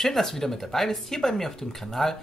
Schön, dass du wieder mit dabei bist, hier bei mir auf dem Kanal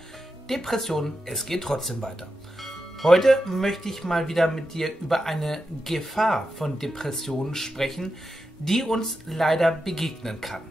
Depressionen, es geht trotzdem weiter. Heute möchte ich mal wieder mit dir über eine Gefahr von Depressionen sprechen, die uns leider begegnen kann.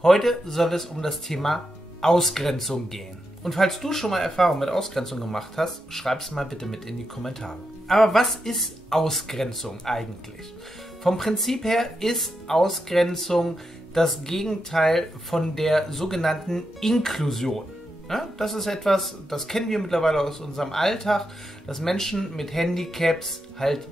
Heute soll es um das Thema Ausgrenzung gehen. Und falls du schon mal Erfahrung mit Ausgrenzung gemacht hast, schreib es mal bitte mit in die Kommentare. Aber was ist Ausgrenzung eigentlich? Vom Prinzip her ist Ausgrenzung das Gegenteil von der sogenannten Inklusion. Ja, das ist etwas, das kennen wir mittlerweile aus unserem Alltag, dass Menschen mit Handicaps halt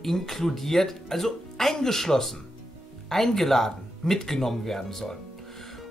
inkludiert, also eingeschlossen, eingeladen, mitgenommen werden sollen.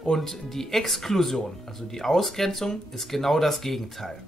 Und die Exklusion, also die Ausgrenzung, ist genau das Gegenteil.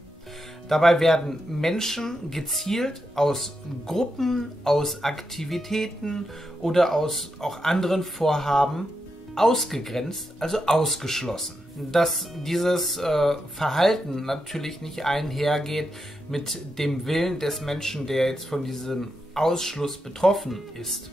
Dabei werden Menschen gezielt aus Gruppen, aus Aktivitäten oder aus auch anderen Vorhaben ausgegrenzt, also ausgeschlossen. Dass dieses äh, Verhalten natürlich nicht einhergeht mit dem Willen des Menschen, der jetzt von diesem Ausschluss betroffen ist.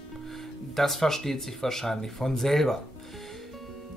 Das versteht sich wahrscheinlich von selber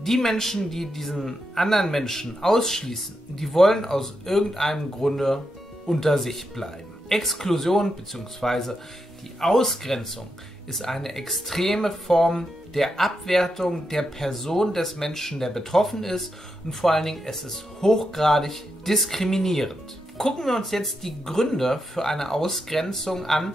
die Menschen, die diesen anderen Menschen ausschließen, die wollen aus irgendeinem Grunde unter sich bleiben. Exklusion bzw. die Ausgrenzung ist eine extreme Form der Abwertung der Person des Menschen, der betroffen ist und vor allen Dingen es ist hochgradig diskriminierend. Gucken wir uns jetzt die Gründe für eine Ausgrenzung an,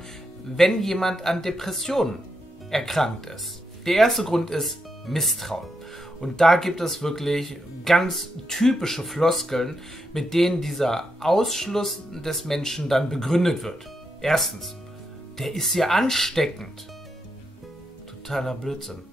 wenn jemand an Depressionen erkrankt ist. Der erste Grund ist Misstrauen. Und da gibt es wirklich ganz typische Floskeln, mit denen dieser Ausschluss des Menschen dann begründet wird. Erstens, der ist ja ansteckend. Totaler Blödsinn.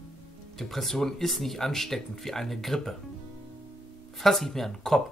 Depression ist nicht ansteckend wie eine Grippe. Fass ich mir an den Kopf.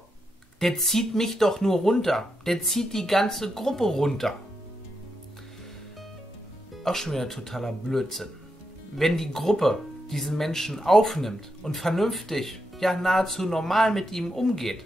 Der zieht mich doch nur runter. Der zieht die ganze Gruppe runter. Auch schon wieder totaler Blödsinn. Wenn die Gruppe diesen Menschen aufnimmt und vernünftig, ja nahezu normal mit ihm umgeht.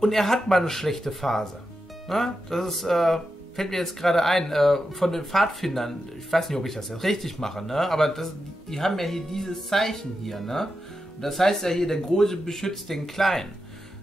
Und er hat mal eine schlechte Phase. Ne? Das ist, äh, fällt mir jetzt gerade ein, äh, von den Pfadfindern, ich weiß nicht, ob ich das jetzt richtig mache, ne? aber das, die haben ja hier dieses Zeichen hier. Ne? Und das heißt ja hier, der Große beschützt den Kleinen.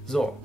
So.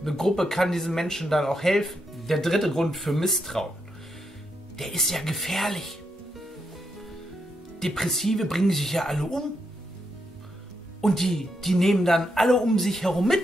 Eine Gruppe kann diesen Menschen dann auch helfen. Der dritte Grund für Misstrauen. Der ist ja gefährlich. Depressive bringen sich ja alle um. Und die, die nehmen dann alle um sich herum mit.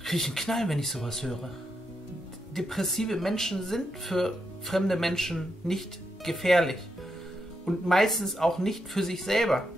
Kriege ich einen Knall, wenn ich sowas höre. Depressive Menschen sind für fremde Menschen nicht gefährlich. Und meistens auch nicht für sich selber.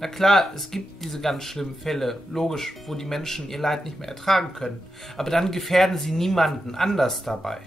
Na klar, es gibt diese ganz schlimmen Fälle, logisch, wo die Menschen ihr Leid nicht mehr ertragen können. Aber dann gefährden sie niemanden anders dabei.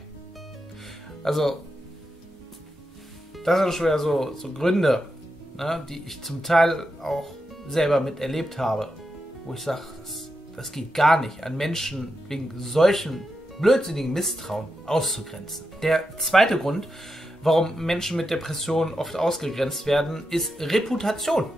Also das sind schon wieder so, so Gründe, ne, die ich zum Teil auch selber miterlebt habe, wo ich sage, das, das geht gar nicht, an Menschen wegen solchen blödsinnigen Misstrauen auszugrenzen. Der zweite Grund, warum Menschen mit Depressionen oft ausgegrenzt werden, ist Reputation.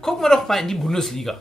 Gucken wir doch mal in die Bundesliga.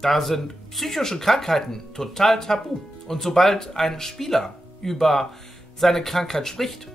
Da sind psychische Krankheiten total tabu. Und sobald ein Spieler über seine Krankheit spricht,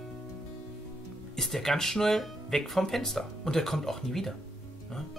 ist der ganz schnell weg vom Fenster. Und der kommt auch nie wieder.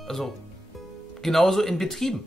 Also genauso in Betrieben.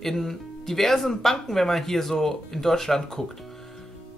In diversen Banken, wenn man hier so in Deutschland guckt,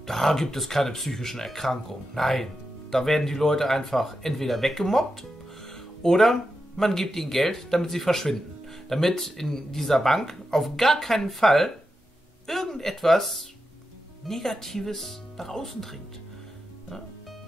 da gibt es keine psychischen Erkrankungen. Nein, da werden die Leute einfach entweder weggemobbt oder man gibt ihnen Geld, damit sie verschwinden. Damit in dieser Bank auf gar keinen Fall irgendetwas Negatives nach außen dringt.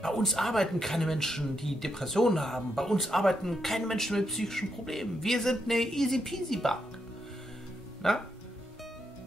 Bei uns arbeiten keine Menschen, die Depressionen haben. Bei uns arbeiten keine Menschen mit psychischen Problemen. Wir sind eine easy peasy Bank. Na?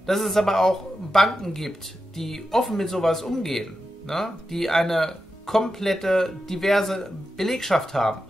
Dass es aber auch Banken gibt, die offen mit sowas umgehen, na? die eine komplette, diverse Belegschaft haben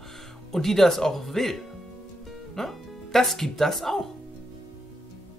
und die das auch will. Na? Das gibt das auch.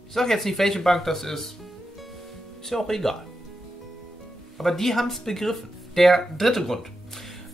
Ich sage jetzt nicht, welche Bank das ist. Ist ja auch egal. Aber die haben es begriffen. Der dritte Grund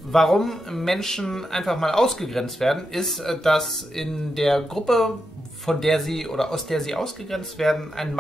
warum Menschen einfach mal ausgegrenzt werden, ist, äh, dass in der Gruppe, von der sie oder aus der sie ausgegrenzt werden, ein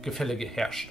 Machtgefälle herrscht.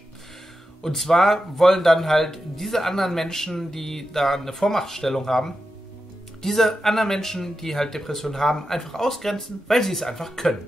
Und zwar wollen dann halt diese anderen Menschen, die da eine Vormachtstellung haben, diese anderen Menschen, die halt Depressionen haben, einfach ausgrenzen, weil sie es einfach können.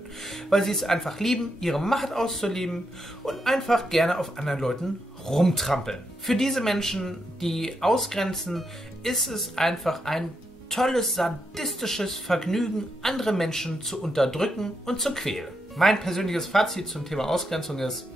Weil sie es einfach lieben, ihre Macht auszuleben und einfach gerne auf anderen Leuten rumtrampeln. Für diese Menschen, die ausgrenzen, ist es einfach ein tolles sadistisches Vergnügen, andere Menschen zu unterdrücken und zu quälen. Mein persönliches Fazit zum Thema Ausgrenzung ist,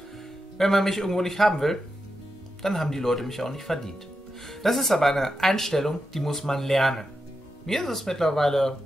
wenn man mich irgendwo nicht haben will, dann haben die Leute mich auch nicht verdient. Das ist aber eine Einstellung, die muss man lernen. Mir ist es mittlerweile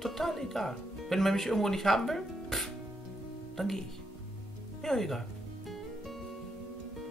total egal. Wenn man mich irgendwo nicht haben will, pff, dann gehe ich. Ja, egal.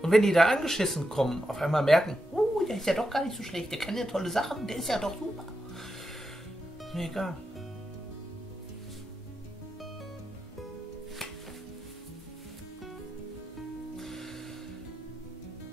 Und wenn die da angeschissen kommen, auf einmal merken, uh, der ist ja doch gar nicht so schlecht, der kann ja tolle Sachen, der ist ja doch super. Mir egal.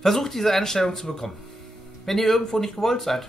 Versucht diese Einstellung zu bekommen. Wenn ihr irgendwo nicht gewollt seid,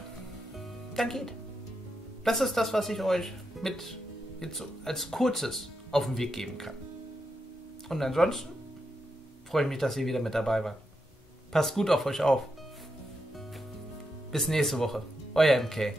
dann geht. Das ist das, was ich euch mit als kurzes auf den Weg geben kann. Und ansonsten freue ich mich, dass ihr wieder mit dabei wart. Passt gut auf euch auf. Bis nächste Woche. Euer MK.